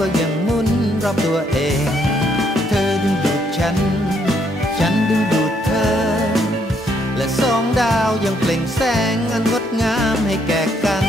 ก็ยังมุนรอบตัวเอง เธอดึงดูดฉัน ฉันดึงดูดเธอ และสองดาวยังเปล่งแสงอันงดงามให้แก่กัน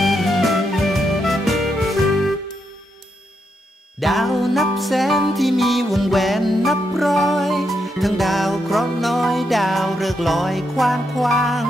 ดาวนับแสนที่มีวงแหวนนับร้อย ทั้งดาวเคราะห์น้อยดาวเริกลอยคว้างคว้าง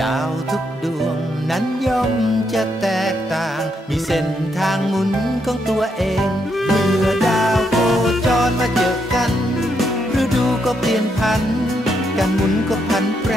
ดาวทุกดวงนั้นย่อมจะแตกต่าง มีเส้นทางหมุนของตัวเอง ก็เปลี่ยนพัน การหมุนก็พันแปร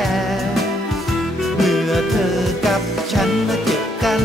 เมื่อเธอกับฉันมาเจอกัน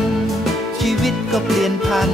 ชีวิตก็เปลี่ยนพัน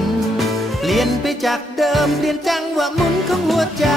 เปลี่ยนไปจากเดิมเปลี่ยนจังว่าหมุนของหัวใจ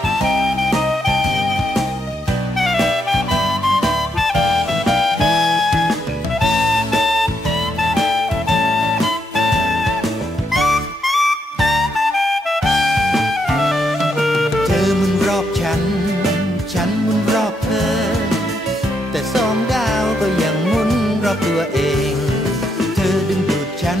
อดึงดูดฉัน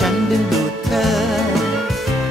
ฉันดึงดูดเธอ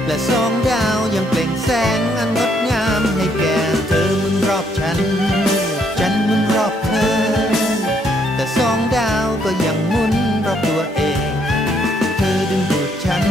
และสองดาวยังเปล่งแสงอันงดงามให้แก่เธอมุนรอบฉัน ฉันมุนรอบเธอ แต่สองดาวก็ยังหมุนรอบตัวเอง เธอดึงดูดฉัน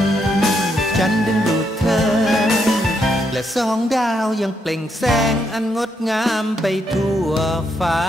ฉันดึงดูดเธอ และสองดาวยังเปล่งแสงอันงดงามไปทั่วฟ้า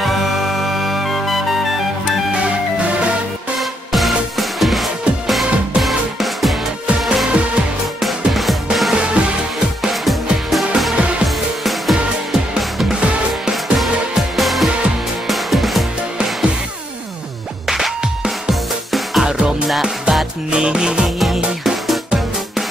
ณบัดนี้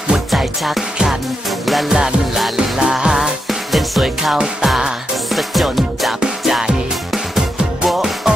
หัวใจชักคันละลันละลาเล่นสวยเข้าตาสะจนจับใจโวโอ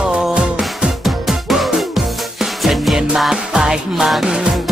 เธอเนียนมากไปมั้ง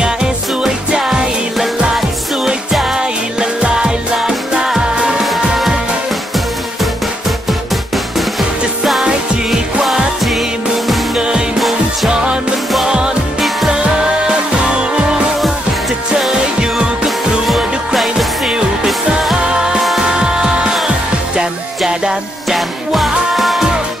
ม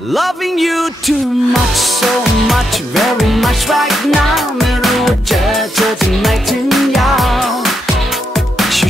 Loving you too much so much very much right now ไม่รู้ว่าเจอเธอที่ไหนถึงยาว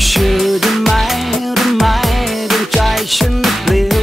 ชื่อๆได้ไหมรู้ไหมดวงใจฉันปลิว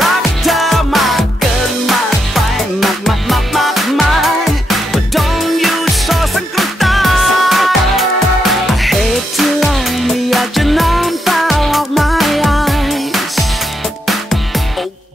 รัก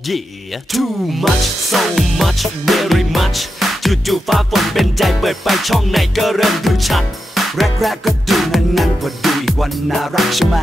yeah too much so much very much จู่ๆฟ้าฝนเป็นใจเปิดไปช่องไหนก็เริ่มดูชัด แรกๆก็ดูงั้นงั้นๆว่าดูอีกวันน่ารักใช่ไหม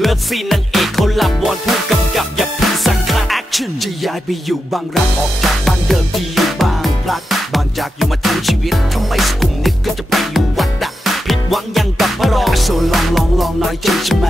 เลิฟซีนนางเอกเขาหลับวอนผู้กำกับอย่าพึ่งสั่งค่าแอคชั่นจะย้ายไปอยู่บางรักออกจากบ้านเดิมที่อยู่บางพลัดบางจากอยู่มาทั้งชีวิตทำไมสกุมนิดก็จะไปอยู่วัดดะผิดหวังยังกับพระรองโซลองลองลองน่อยใจนจะแม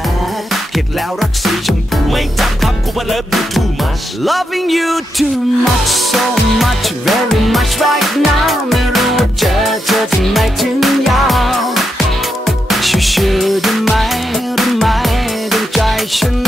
ข็ดแล้วรักสีชมพูไม่จำคำกูว่าเลิฟยูทูมัช Loving you too much so much very much right now ไม่รู้ว่าเจอเธอที่ไหนถึงยาวชิวๆได้ไหมหรือไม่ดวงใจฉัน